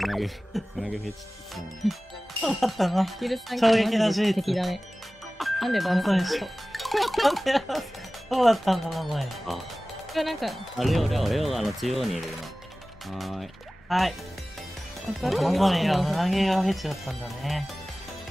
胸毛、胸毛フェチ 衝撃の事実敵だね。なんでバラ本当にしょ。なんでそうだったんだな、これ。あ、なんか、あ、レオ、レオ、レオがあの中央にいるはーい。はい。わかるのぞみは胸毛がフェチだったんだね。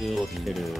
今。中央来てる。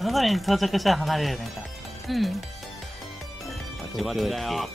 のぞみに到着したら離れるね、じゃうん。バチバチだよ。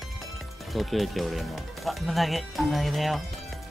東京駅俺今。あ。あ、胸毛、胸毛だよ。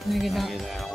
胸毛だ。胸毛だよ。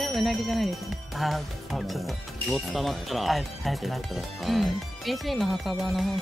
全部うなぎじゃないですああちょっとロッ溜まったら早くなってうん。AC 墓場の本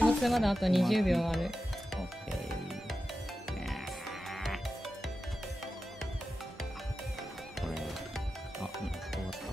もうすぐまだあと20秒ある。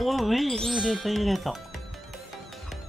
おおいいいいレートいいレート。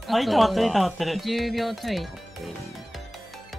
あいたまってるいたまってる。10秒ちょい。し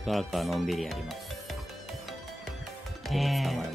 ばらくはのんびりやります。えー。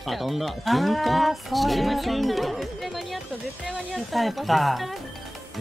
飛んだ。ー、あー、そういう間？に合った瞬間。絶対間に合った絶対間に合ったバ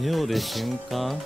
レオで瞬間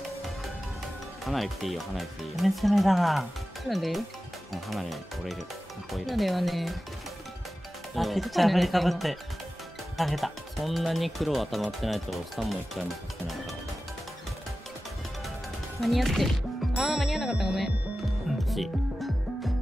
離れていいよ、離れていいよ。攻めだな。なんでうん、離れ、俺いる。ここいるなん。ではねあ、ピッチャー振りかぶって。投げた。そんなに黒は溜まってないとスタンも一回もさせてないから。間に合ってあー間に合わなかったごめんうん。し、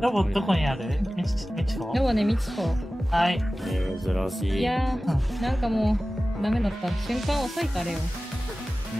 ロボどこにあるみち、みちこでもねみちこはい。珍しい。いやーなんかもうダメだった瞬間遅いからよ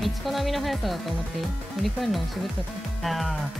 みちこ並みの速さだと思って乗り越えるのを渋っちゃったあ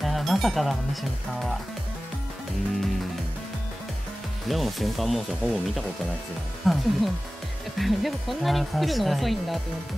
ー。いやまさかだもんね、瞬間は。うーん。レオの瞬間モーションほぼ見たことないしな。うんそうだからでもこんなに来るの遅いんだと思って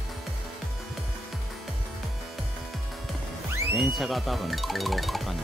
電車が多分ちょうど坂に。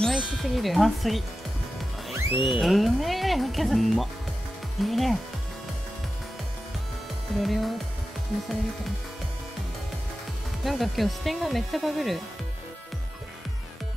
ナイスすぎるまっすぎ。うめえ、受けス。ず。いうんま。いね。プロレオ潰されるかななんか今日視点がめっちゃバグる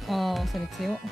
ああそれ強っこ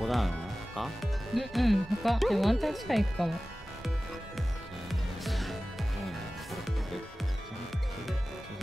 こだよな。かうんうん他でもワンチャン近いくかも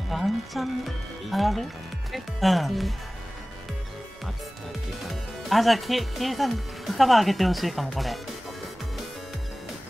ワンチャン上がる？うん。あ、じゃあ、け、けいさん、カバー上げてほしいかも、これ。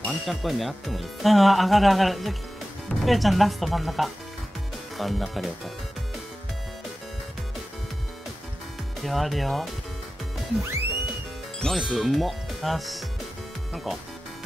ワンチャンこれ狙ってもいいうん、上がる上がる。じゃあ、けいちゃんラスト真ん中。真ん中了解。いいよ、あるよ。ナイスうんまっよし。なんか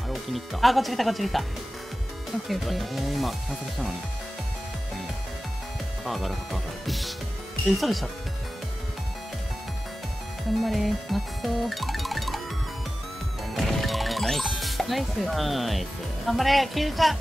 あれ置きに来たあ、こっち来た、こっち来た。オッケーオッケーえー、今キャンセルしたのにうん墓上がる墓上がるえ、嘘でしょ。頑張れ松そう頑張れナイス。ナイスナイス。頑張れ、ケイルちゃん。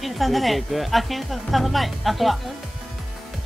ケイルさんじゃねあ、ケイルさん、の前。あとは。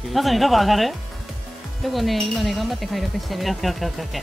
急にまさにロボ上がる？ロボね今ね頑張って快楽してるオッケーオッケーオッケーオッケー。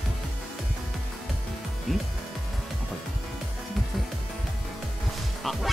ああー待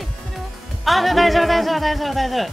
ってそれはあ、大丈夫、大丈夫、大丈夫、大丈夫。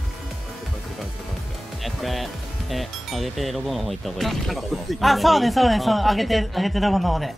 え、これ、え、上げてロボの方行った方がいい。あ、そうね、そうね、そう、あ上げて、上げてロボの方で。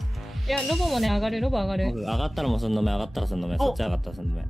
いやロボもね上がるロボ上がる。上がったらもうその目、上がったらその目、お。そっち上がったらその目。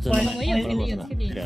そこれのもういいよつけていいよつけていいよ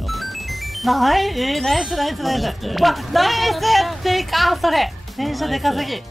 ナイえー、ナイス、ナイス、ナイス。うわ、ナイスでかー、それ。電車でかすぎ。え、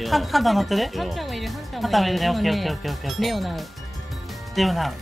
え、ハンター乗ってる？ハンターもいるハンターハンターもいるね、オもいるッケーオッケーオッケーオッケー。レオナウレオナウ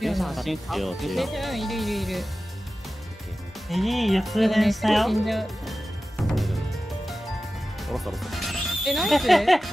電車よ電車電車うんいるいるいるいいやつでしたよ。え、ナイス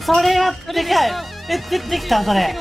それはでかい。え、出てきたそれ。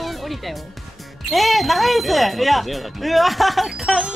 えー、ナイス。いや、うわ神。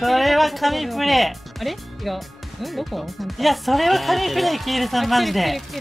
それは神プレイ。あれ？違う。うん？どこ？いや、それは神プレイ、キールさんマジで。キー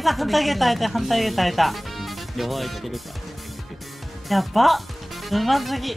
ルさん、反対ゲートあえた、反対ゲートあえた。弱いるか。やば。うますぎ。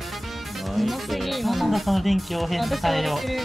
なん。だその臨機応変な私対応はでき。る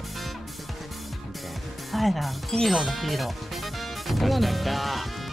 はいな、ヒーローだ、ヒーロー。今の来た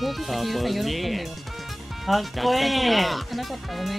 もうちょっとヒルさん。喜ん。でよかっこいい。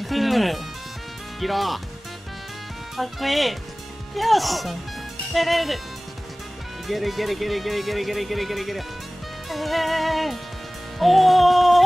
クール。キロかっこいい。よし出れる。いけるいけるいけるいけるいけるいけるいけるいけるいけるえー、お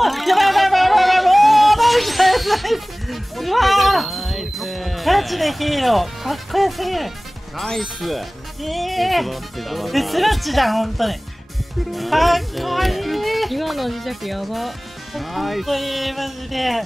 ーやばいやばいやばいやばいやばいおーナイスナイスナイスうわナイスー。ガチでヒーロー。かっこよすぎるナイスええスロッチ。だー、でスラッチじゃん、ほんとに。かっこいい。の磁石やば。かっこいいマジで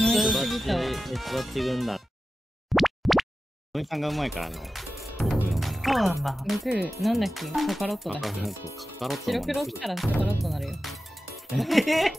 ナイスすぎたわ。チ、ミツバチ軍団。おみさんがうまいからねそうなんだ。僕なんだっけ？カカロットだっけ？なカカロット白黒来たらカカロットなるよ。えー、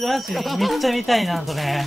マジめっちゃ見たいなそれ。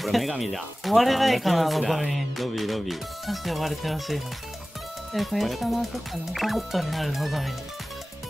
これ女神だ。終われないかなロビのぞみーロビーロビー。マジで終われてほしいな。じゃあ小安玉そっかなロボットになるのぞ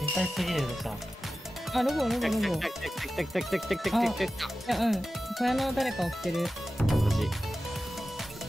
み見たいすぎるでしょあ。ロボロボロボい来た来た来た来た来た来た来た来たうん小屋の誰か起きてる私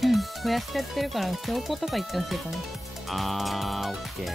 うん小安ってやってるから強行とか行ってほしいかなあーオッケー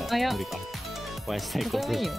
もうあいや無理か小林最高どこでもいいよ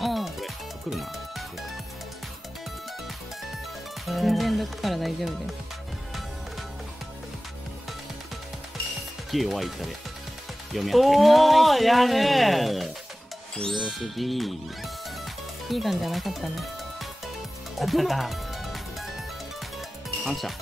あ来るなあ全然どこから大丈夫です。すっげえ弱い板で。読み合っておーやるー強すぎいい感じじゃなかったね。あったか。反射は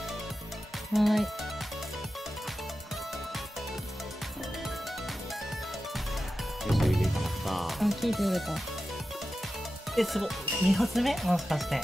ーい。よし入れた。あ聞いて折れた。えすごい。2発目？もしかして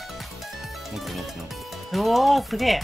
持つ持つ持つおおすげえ。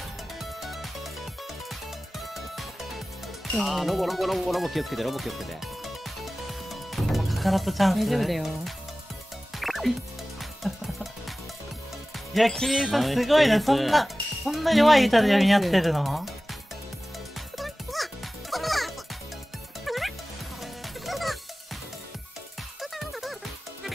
あーロボロボロボロボ気をつけてロボ気をつけて。カカロットチャンス大丈夫だよ。いやキリンさんすごいな。そんなそんな弱い板で読み合ってるの？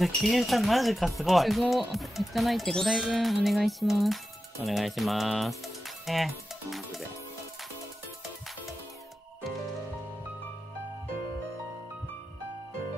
いやキリンさんマジかすごい。すごいめっちゃ泣いて5台分お願いします。お願いします。ね。マジで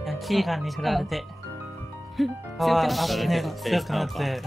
いやキーガンに振られて。強くなったあーあね強くなっ強くなっててうん。だ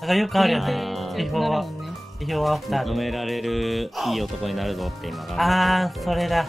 からよくあるよね。強くビフォーは。なるもんね。ビフォーアフターで。求められるいい男になるぞって今頑あー張ってる。それだ。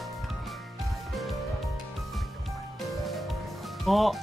お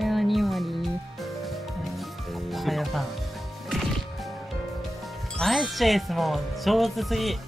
れは2割。はやさんアイスチェイスも上手すぎ。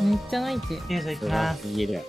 めっちゃ泣いて90いきますすぎる。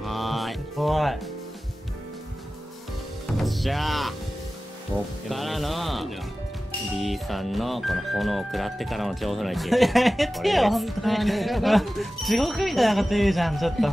はーい。すごい。よっしゃこっからの。B さんのこの炎を食らってからの調布の一撃。やめてよ本当に。あね。地獄みたいなこと言うじゃんちょっと。も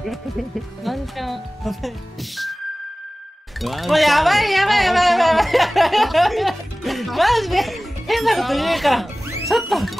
ワンチャン うやばいやばいやばいやばいやばいやばい。やばいマジで変なこと言うから。ちょっと危な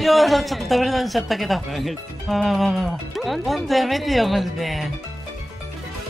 い！よーちょっとダブルダウンしちゃったけど。まあまあまあまあ。ほんとやめてよマジで。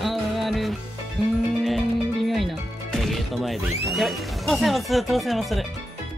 あ上がる。うーん微妙いな。ゲート前でいい感じやばい当選もする当選もする。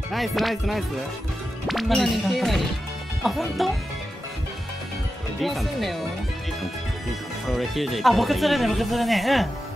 ナイスナイスナイス。こんまだねなに時間9割あ本当？D さん。もうすんだよ。D さん。D さん。これ90いあ僕釣るね僕釣るね。オッ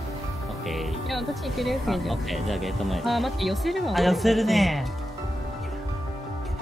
ケー。いや、私いけるよ、あ、オッケー。じゃあゲート前で。あ、待って、寄せるわ。あ、寄せるね。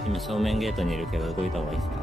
今、正面ゲートにいるけど、動いた方がいいですか？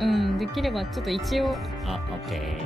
うん、できれば、ちょっと一応。あ、オッケ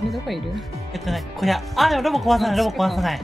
ー。こどこいる？えっとね、こりゃ、あ、ロボ壊さない、ロボ壊さない。っ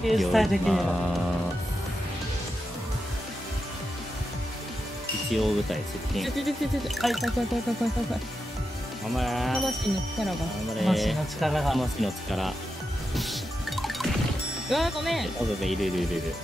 ていうスタイルできれば。一応舞台出勤。ちょちょちょちょちょ、あ、怖い怖い怖い怖い怖い怖い。頑張れ。ー魂の力が。頑張れ。魂の力が。魂の力。うわーごめん。そうそういるいるいるいる。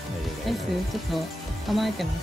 ナイス。ちょっと構えてます。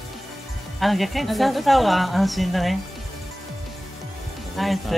あの逆に使わせた方が安心だね。ナイスあ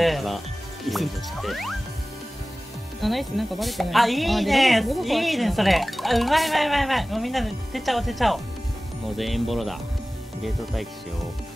ナイス。なんかバレてない？あいいね。いいねそれ。あうまいうまいうまいうまい。もうみんなで手ちゃおう手ちゃおう。もう全員ボロだ。ゲート待機しよう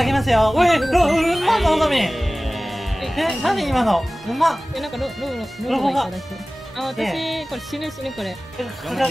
あげますよ。おい。ロうまっのぞみええ何今の？うえなんかロロロロあ私これ死ぬ死ぬこれ。カラ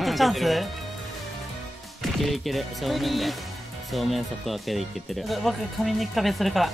ットチャンス？ーいけるいける正面で。正面底開けでいけてる。僕紙に壁するから。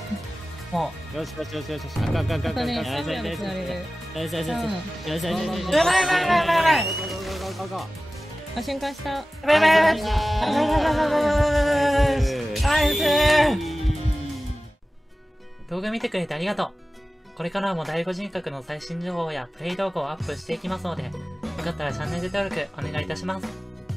もよしよしよしよしよし。あかんあかんあかよしよしよし。よしよしよしよしううまいうまいうまいうまいあ瞬間した。やばいやばいやばい動画見てくれてありがとう。これからも第5人格の最新情報やプレイ動画をアップしていきますので、よかったらチャンネル登録お願いいたします。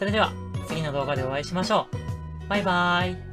それでは、次の動画でお会いしましょう。バイバーイ。